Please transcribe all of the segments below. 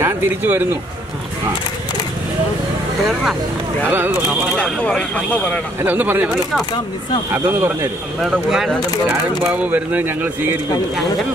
ഞാൻ തിരിച്ചു വരുന്നു. അല്ല ഒന്ന് പറഞ്ഞു അതൊന്ന് പറഞ്ഞു രാജൻ ബാബു വരുന്നത് ഞങ്ങൾ സ്വീകരിക്കുന്നു. ഞാനും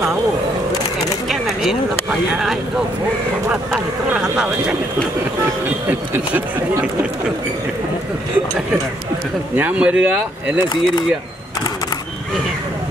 ഞാൻ വരിക എന്നെ സ്വീകരിക്കുക.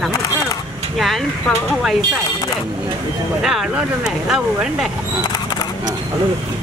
നമുക്ക് ഞാനിപ്പോ വയസ്സായില്ലേ. ഒരാളൊരു നേതാവ് വേണ്ടേ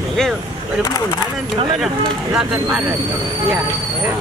ഇവർ ഒരു മൂന്നാലഞ്ചു പേരുണ്ട് നേതാക്കന്മാരുണ്ട് ഇയാൾക്ക്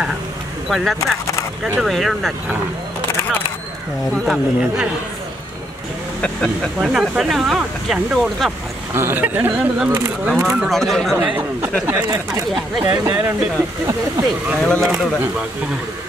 ആ കൊല്ലത്ത് രണ്ട് പേരുണ്ടല്ലോ കേട്ടോ?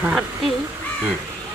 പാർട്ടി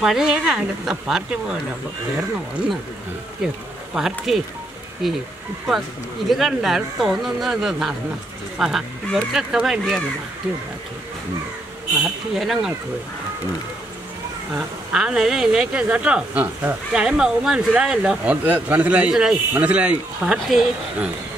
പഴയ കാലത്തെ പാർട്ടി പോലെ ഉയർന്നു വന്ന് പാർട്ടി ഈ ഇപ്പൊ ഇത് കണ്ടാൽ തോന്നുന്നത് നടന്ന. ഇവർക്കൊക്കെ വേണ്ടിയാണ് പാർട്ടി ഉണ്ടാക്കിയത്. പാർട്ടി ജനങ്ങൾക്ക് വേണ്ടി. ആ, ആ നിലയിലേക്ക് കേട്ടോ. ടൈം ആവും മനസ്സിലായല്ലോ. മനസ്സിലായി. മനസ്സിലായി. പാർട്ടി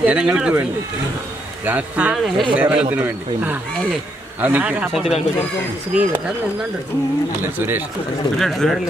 ജനങ്ങൾക്ക് വേണ്ടി. രാഷ്ട്രീയ സേവനത്തിന് വേണ്ടി. ശ്രീധരൻ നിന്നുണ്ട് സുരേഷ്.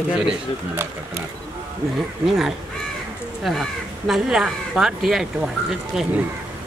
സുരേഷ് നിങ്ങൾ നല്ല പാർട്ടിയായിട്ട് വളരട്ടെ.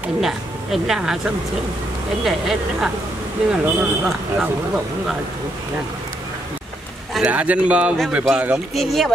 എല്ലാ എല്ലാ ആശംസയും എന്റെ എല്ലാ നിങ്ങളോടുള്ള അവബോധവും കാഴ്ചയും രാജൻ ബാബു വിഭാഗം തിരികെ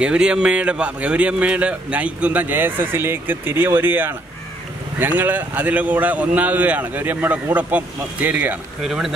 ഗൗരിയമ്മയുടെ ഗൗരിയമ്മയുടെ നയിക്കുന്ന ജെ എസ് എസിലേക്ക് തിരികെ വരികയാണ്. ഞങ്ങൾ അതിലെ കൂടെ ഒന്നാകുകയാണ്. ഗൗരിയമ്മയുടെ കൂടൊപ്പം ചേരുകയാണ്.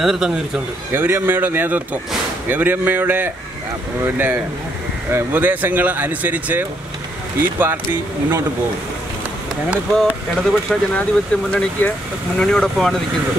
നേതൃത്വം അംഗീകരിച്ചുകൊണ്ട്. ഗൗരിയമ്മയുടെ നേതൃത്വം. ഗൗരിയമ്മയുടെ പിന്നെ ഉപദേശങ്ങൾ അനുസരിച്ച് ഈ പാർട്ടി മുന്നോട്ട് പോകും. ഞങ്ങളിപ്പോൾ ഇടതുപക്ഷ ജനാധിപത്യ മുന്നണിക്ക് മുന്നണിയോടൊപ്പമാണ് നിൽക്കുന്നത്.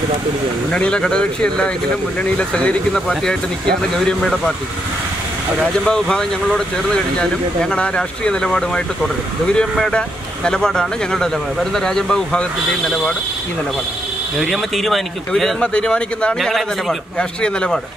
മുന്നണിയിലെ ഘടകകക്ഷിയല്ല എങ്കിലും മുന്നണിയിലെ സഹകരിക്കുന്ന പാർട്ടിയായിട്ട് നിൽക്കുകയാണ് ഗൗരിയമ്മയുടെ പാർട്ടി. രാജംബാബു ഭാഗം ഞങ്ങളോട് ചേർന്ന് കഴിഞ്ഞാലും ഞങ്ങൾ ആ രാഷ്ട്രീയ നിലപാടുമായിട്ട് തുടരും. ഗൗരിയമ്മയുടെ നിലപാടാണ് ഞങ്ങളുടെ നിലപാട്. വരുന്ന രാജംബാബു ഭാഗത്തിന്റെയും നിലപാട് ഈ നിലപാടാണ്. ഗൗരിയമ്മ തീരുമാനിക്കും. ഗൗരിയമ്മ തീരുമാനിക്കുന്നതാണ് ഞങ്ങളുടെ നിലപാട്. രാഷ്ട്രീയ നിലപാട്.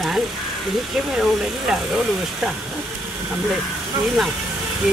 ഞാൻ എനിക്ക് എല്ലാവരോടും ഇഷ്ടമാണ്. നമ്മൾ ഈ നാ- ഈ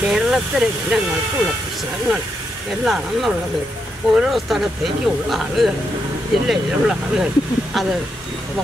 കേരളത്തിലെ ജനങ്ങൾക്കുള്ള പ്രശ്നങ്ങൾ എന്താണെന്നുള്ളത് ഓരോ സ്ഥലത്തേക്കുള്ള ആളുകൾ ജില്ലയിലുള്ള ആളുകൾ അത്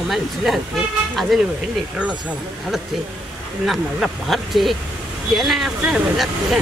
മനസ്സിലാക്കി അതിന് വേണ്ടിയിട്ടുള്ള ശ്രമം നടത്തി നമ്മളുടെ പാർട്ടി ജനസേവനത്തിന്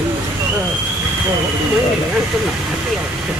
നിൽക്കുന്ന പാർട്ടിയായിട്ട്.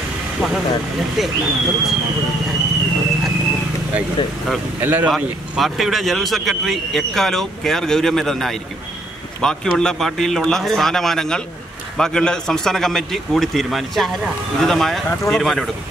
എല്ലാവരും. പാർട്ടിയുടെ ജനറൽ സെക്രട്ടറി എക്കാലവും കെ ആർ ഗൗരമ്മ തന്നെ ആയിരിക്കും ബാക്കിയുള്ള പാർട്ടിയിലുള്ള സ്ഥാനമാനങ്ങൾ ബാക്കിയുള്ള സംസ്ഥാന കമ്മിറ്റി കൂടി തീരുമാനിച്ച്. ഉചിതമായ തീരുമാനമെടുക്കും.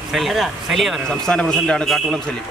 സംസ്ഥാന പ്രസിഡന്റാണ് കാട്ടുകുളം സലീം.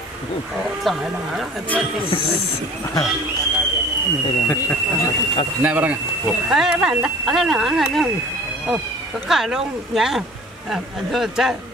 എന്നാ പറഞ്ഞ? കാലവും ഞാൻ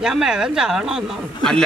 ഞാൻ വേഗം ചാകണമെന്നോ അല്ല.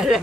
അല്ലേ.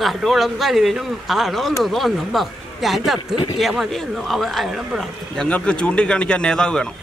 കാട്ടോളം കഴിവിനും ആണോ എന്ന് തോന്നുമ്പോ ഞാൻ ചത്ത് കിട്ടിയാൽ മതി എന്ന് അവ അയാളെ പ്രാർത്ഥിക്കും ഞങ്ങൾക്ക് ചൂണ്ടിക്കാണിക്കാൻ നേതാവ് വേണം.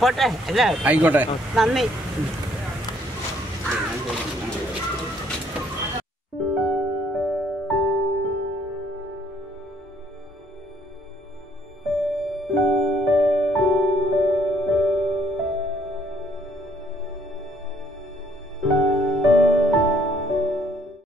പോട്ടെ അല്ലേ ആയിക്കോട്ടെ. നന്ദി.